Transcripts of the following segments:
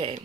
Okay.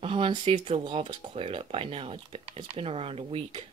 I want to see if the lava's cleared up by now. It's been it's been around a week.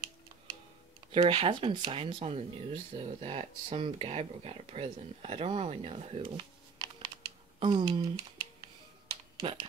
There has been signs on the news though that some guy broke out of prison. I don't really know who. Um. But.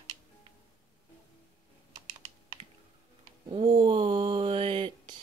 What?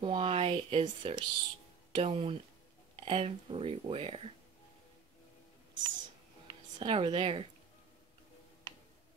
Why is there stone everywhere? It's, it's that over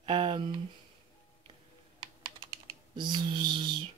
Um. Zzz.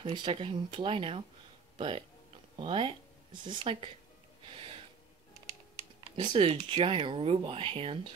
At least I can fly now. But what? Is this like? This is a giant robot hand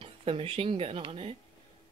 with a machine gun on it.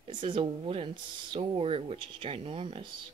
This is a wooden sword, which is ginormous.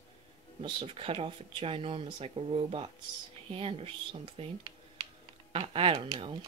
Must have cut off a ginormous, like a robot's hand or something. I, I don't know.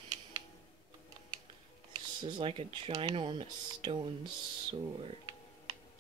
This is like a ginormous stone sword.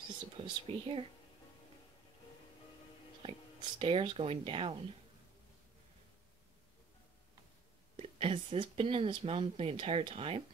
Is this supposed to be here? like stairs going down. Has this been in this mountain the entire time?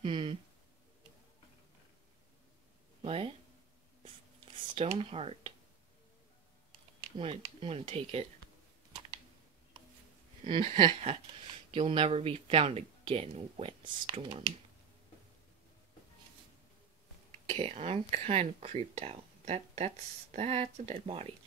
Hmm. What? Stone heart. I want to take it. You'll never be found again, Windstorm. Okay, I'm kind of creeped out. That that's that's a dead body.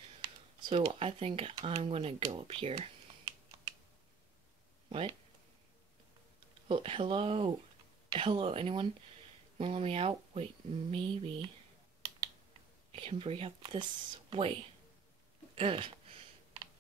So I think I'm gonna go up here. What? Oh, hello, hello, anyone? Wanna let me out? Wait, maybe I can break out this way. Ugh.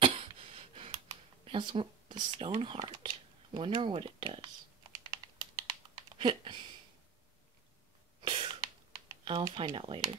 That's the stone heart. Wonder what it does. I'll find out later.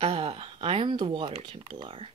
Uh, I am the Water Templar.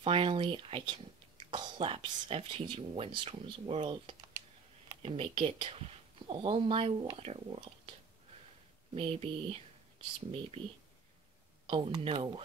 Finally, I can collapse FTG Windstorm's world and make it all my water world. Maybe, just maybe. Oh no.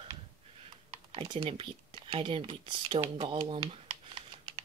I didn't beat I didn't beat Stone Golem.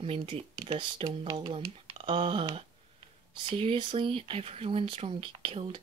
I mean the the Stone Golem. Uh seriously? I've heard Windstorm killed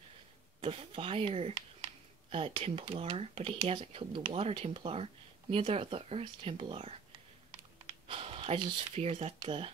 the fire uh, Templar, but he hasn't killed the water Templar, neither the earth Templar. I just fear that the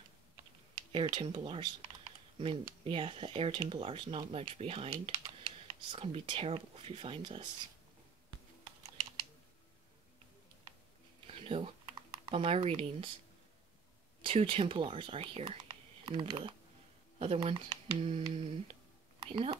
air Templars I mean, yeah, the air Templar's not much behind. It's gonna be terrible if he finds us. No, by my readings, two Templars are here, and the other one, mm, I know,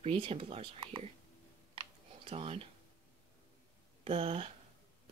three Templars are here. Hold on. The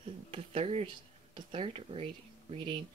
the, the third the third read, reading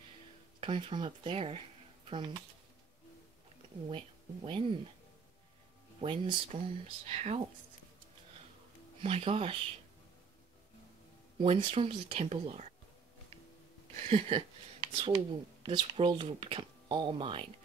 coming from up there, from when when Windstorm's house. Oh my gosh. Windstorm's a Templar. this will this world will become all mine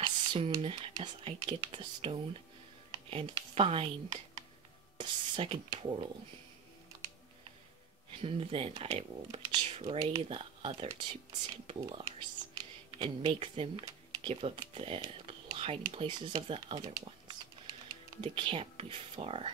as soon as I get the stone and find the second portal. And then I will betray the other two Templars and make them give up the hiding places of the other ones. They can't be far.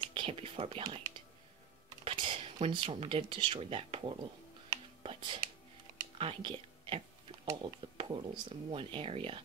They can't be far behind. But Windstorm did destroy that portal. I get every, all the portals in one area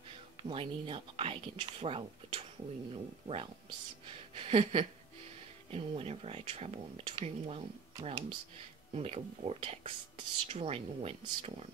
lining up. I can travel between realms. and whenever I travel in between realms, I'll make a vortex destroying Windstorm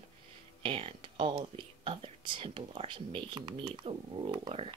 and all the other Templars making me the ruler.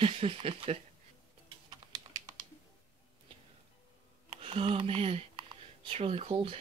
oh man, it's really cold.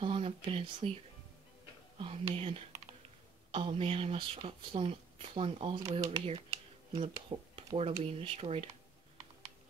How long I've been asleep? Oh man. Oh man, I must have flown, flung all the way over here from the por portal being destroyed.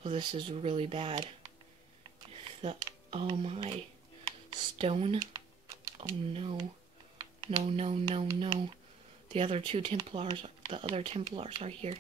Oh, this is really bad. The, oh my, stone. Oh no. No, no, no, no. The other two Templars, the other Templars are here.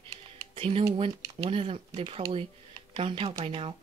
They know when one of them. They probably found out by now.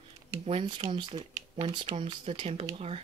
Windstorm's the Windstorm's the Templar.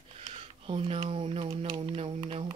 Oh no, no, no, no, no.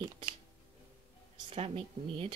Wait. Does that make me a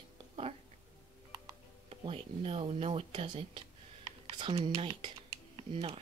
Wait, no, no, it doesn't. It's coming night. Not.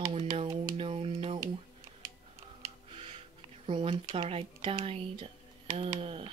Oh no, no, no. Everyone thought I died. Uh.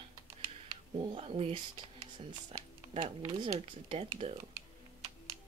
Well, at least since that that lizard's dead, though.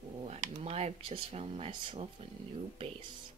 Well, I might have just found myself a new base.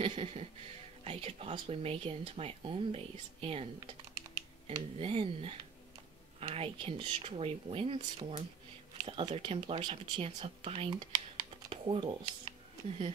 I could possibly make it into my own base, and and then I can destroy Windstorm. if The other Templars have a chance to find the portals. this,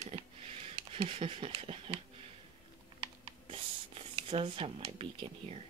this does have my beacon here,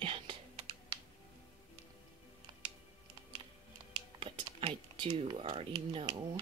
and but I do already know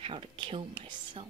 how to kill myself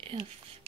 if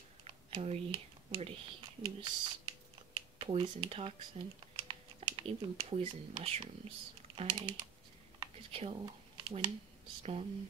I were to use poison toxin, even poison mushrooms, I could kill Windstorm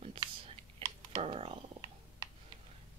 once and for all.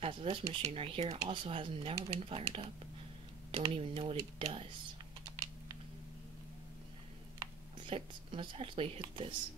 As this machine right here also has never been fired up. Don't even know what it does. Let's let's actually hit this.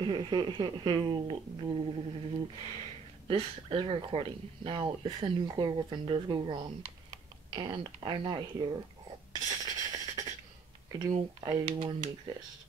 this is recording. Now, if the nuclear weapon does go wrong, and I'm not here, I do I want to make this.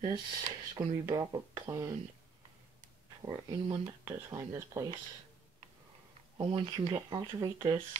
This is going to be backup plan for anyone that does find this place. I want you to activate this.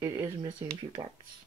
It is missing a few parts.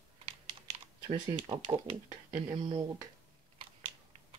It's missing a gold, an emerald,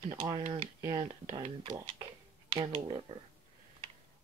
an iron, and a diamond block, and a liver.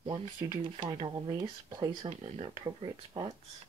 Once you do find all these, place them in the appropriate spots.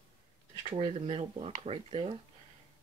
Destroy the middle block right there,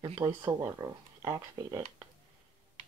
and place the lever. Activate it.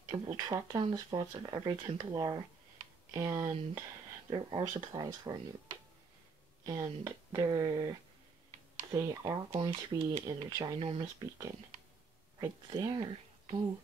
It will track down the spots of every Templar, and there are supplies for a nuke. And there, they are going to be in a ginormous beacon. Right there. Oh.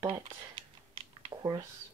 But, of course,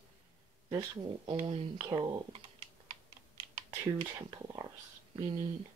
this will only kill two Templars, meaning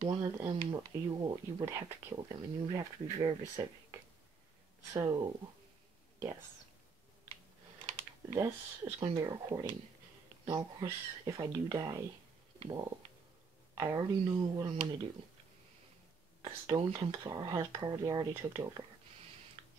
one of them you will you would have to kill them, and you would have to be very specific. So, yes, this is going to be a recording. Now, of course, if I do die, well, I already know what I'm going to do. The Stone Templar has probably already took over,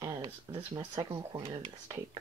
as this is my second recording of this tape.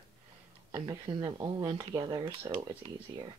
I'm mixing them all in together so it's easier.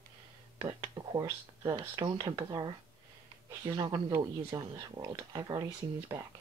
But, of course, the Stone Templar, he's not going to go easy on this world. I've already seen his back.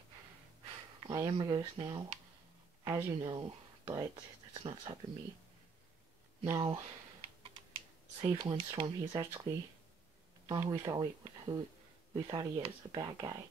I am a ghost now, as you know, but that's not stopping me. Now, save Windstorm. He's actually not who we thought we, who we thought he is, a bad guy.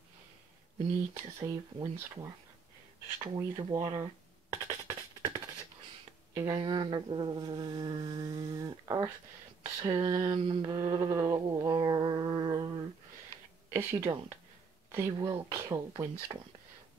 We need to save Windstorm. Destroy the water. Earth if you don't, they will kill Windstorm.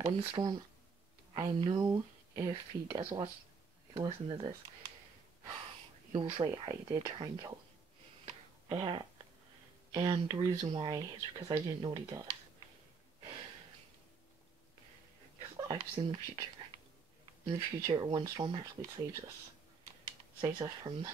Windstorm, I know if he does watch, listen to this, he will say I did try and kill him. I had, and the reason why is because I didn't know what he does. Because I've seen the future. In the future, Windstorm actually saves us. Saves us from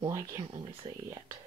well, I can't really say yet.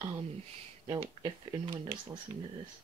Um, no, if anyone does listen to this,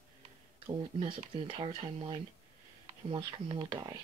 it'll mess up the entire timeline, and Windstorm will die.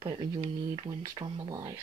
But you need Windstorm alive.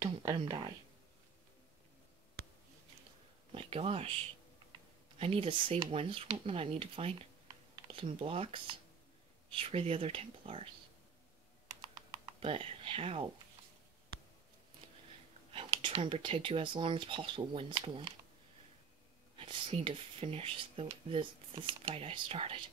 Don't let him die. My gosh. I need to save Windstorm and I need to find some blocks. Destroy the other Templars. But how? I will try and protect you as long as possible, Windstorm. I just need to finish the, this this fight I started.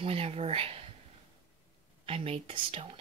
Whenever I made the stone.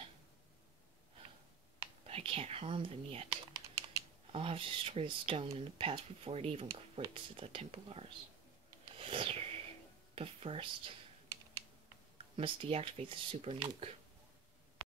But I can't harm them yet. I'll have to destroy the stone in the past before it even quits the Templars. But first, I must deactivate the super nuke.